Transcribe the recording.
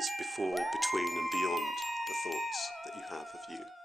is before, between, and beyond the thoughts that you have of you.